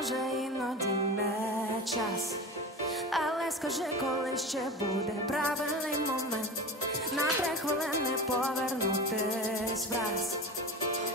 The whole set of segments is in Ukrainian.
може іноді не час. Але скажи, коли ще буде правильний момент на три хвилини повернутись враз.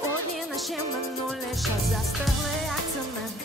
У дні наші минулі, що застигли, як цемент,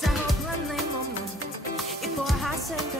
загублений момент і погасити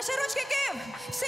знову відчувати. Київ, ви готові? Давай ще ручки, Київ! Всі!